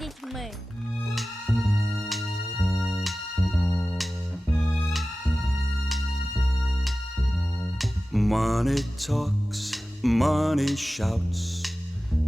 дітьми. Money talks, money shouts.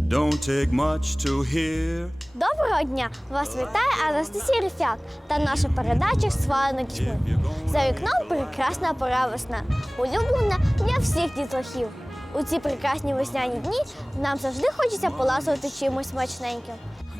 Don't take much to hear. Доброго дня! Вас вітає Анастасія Рефяк та наша передача «Свалено дітьми». За вікном прекрасна пора весна, улюблена для всіх дітлахів. У ці прекрасні весняні дні нам завжди хочеться поласувати чимось смачненьким.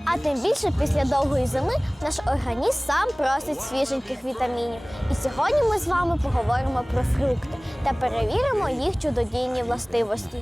А тим більше після довгої зими наш організм сам просить свіженьких вітамінів. І сьогодні ми з вами поговоримо про фрукти та перевіримо їх чудодійні властивості.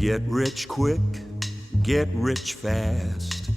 Get rich quick, get rich fast.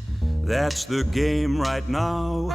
That's the game right now.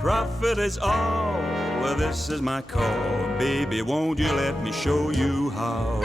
Profit is all. Well, this is my call. Baby, won't you let me show you how?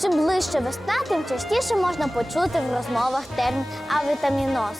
Чим ближче весна, тим частіше можна почути в розмовах термін авітаміноз.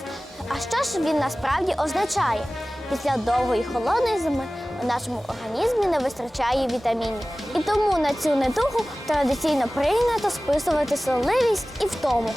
А що ж він насправді означає? Після довгої холодної зими у нашому організмі не вистачає вітамінів. І тому на цю недугу традиційно прийнято списувати сонливість і втому.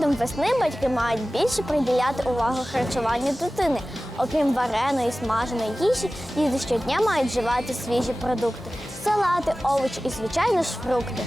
Приходом весни батьки мають більше приділяти увагу харчуванню дитини. Окрім вареної, смаженої їжі, діти щодня мають вживати свіжі продукти, салати, овочі і, звичайно ж, фрукти.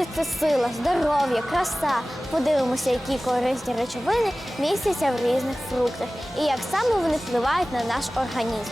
Фрукти це сила, здоров'я, краса. Подивимося, які корисні речовини містяться в різних фруктах і як саме вони впливають на наш організм.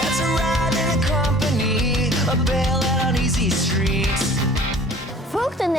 That's a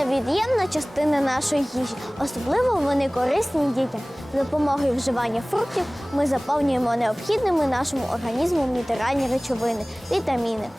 невід'ємна частина нашої їжі. Особливо вони корисні дітям. За допомогою вживання фруктів ми заповнюємо необхідними нашому організму мінеральні речовини, вітаміни.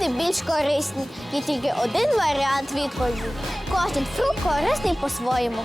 Фрукти більш корисні? Є тільки один варіант відповіді. Кожен фрукт корисний по-своєму.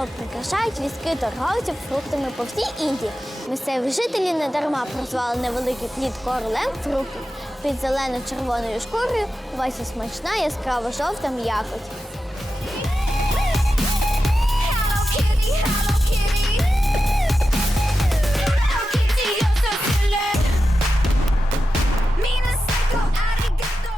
Плоди прикрашають візки торговців фруктами по всій Індії. Місцеві жителі недарма прозвали невеликий плід королем фруктів. Під зелено-червоною шкурою ховається смачна яскраво жовта м'якоть.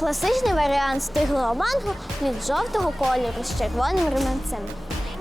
Класичний варіант стиглого манго плід жовтого кольору з червоним ременцем.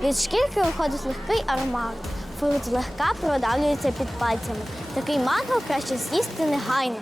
Від шкірки виходить легкий аромат. Фрукт легка продавлюється під пальцями. Такий манго краще з'їсти негайно.